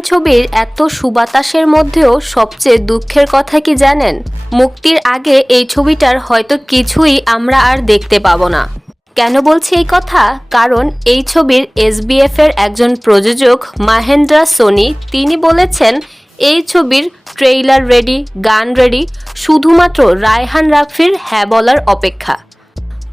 ছবির এত সুবাতাসের মধ্যেও সবচেয়ে দুঃখের কথা কি জানেন? মুক্তির আগে এই ছবিটার হয়তো কিছুই আমরা আর দেখতে পাবো না। কেন বলছি এই কথা? কারণ এই ছবির এসবিএফ এর একজন প্রযোজক মাহেন্দ্রা সোনি, তিনি বলেছেন, এই ছবির ট্রেইলার রেডি, গান রেডি, শুধুমাত্র রায়হান রাফির হ্যাঁ বলার অপেক্ষা।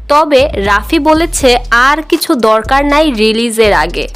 তবে রাফি বলেছে, আর কিছু দরকার নাই রিলিজের আগে।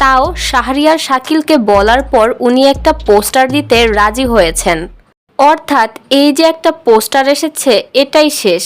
তাও শাহরিয়ার শাকিলকে বলার পর উনি একটা পোস্টার দিতে রাজি হয়েছেন। অর্থাৎ এই যে একটা পোস্টার এসেছে, এটাই শেষ।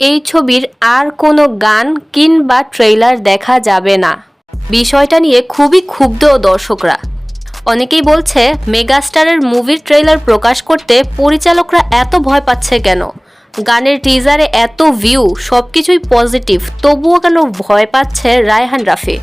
এই ছবির আর কোনো গান কিংবা ট্রেইলার দেখা যাবে না। বিষয়টা নিয়ে খুবই ক্ষুব্ধ দর্শকরা। অনেকেই বলছে, মেগাস্টারের মুভির ট্রেলার প্রকাশ করতে পরিচালকরা এত ভয় পাচ্ছে কেন? গানের টিজারে এত ভিউ সব কিছুই পজিটিভ তবুও কেন ভয় পাচ্ছে রায়হান রাফি?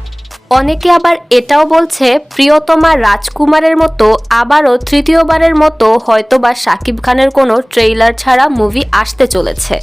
অনেকে আবার এটাও বলছে, প্রিয়তমা রাজকুমারের মতো আবারও তৃতীয়বারের মতো হয়তোবা শাকিব খানের কোনো ট্রেইলার ছাড়া মুভি আসতে চলেছে।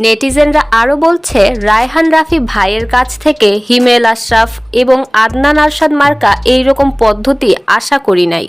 নেটিজেনরা আরও বলছে, রায়হান রাফি ভাইয়ের কাছ থেকে হিমেল আশরাফ এবং আদনান আরশাদ মার্কা এইরকম পদ্ধতি আশা করি নাই।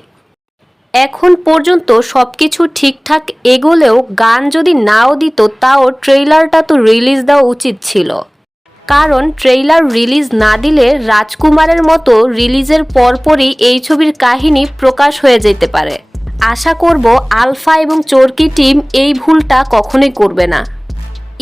এখন পর্যন্ত সব কিছু ঠিকঠাক এগোলেও গান যদি নাও দিত, তাও ট্রেইলারটা তো রিলিজ দেওয়া উচিত ছিল। কারণ ট্রেইলার রিলিজ না দিলে রাজকুমারের মতো রিলিজের পরপরই এই ছবির কাহিনী প্রকাশ হয়ে যেতে পারে। আশা করব আলফা এবং চরকি টিম এই ভুলটা কখনোই করবে না।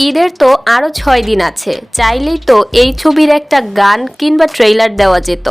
ঈদের তো আরও ছয় দিন আছে, চাইলেই তো এই ছবির একটা গান কিংবা ট্রেইলার দেওয়া যেত।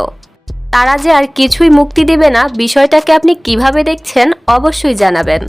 তারা যে আর কিছুই মুক্তি দেবে না, বিষয়টাকে আপনি কীভাবে দেখছেন অবশ্যই জানাবেন।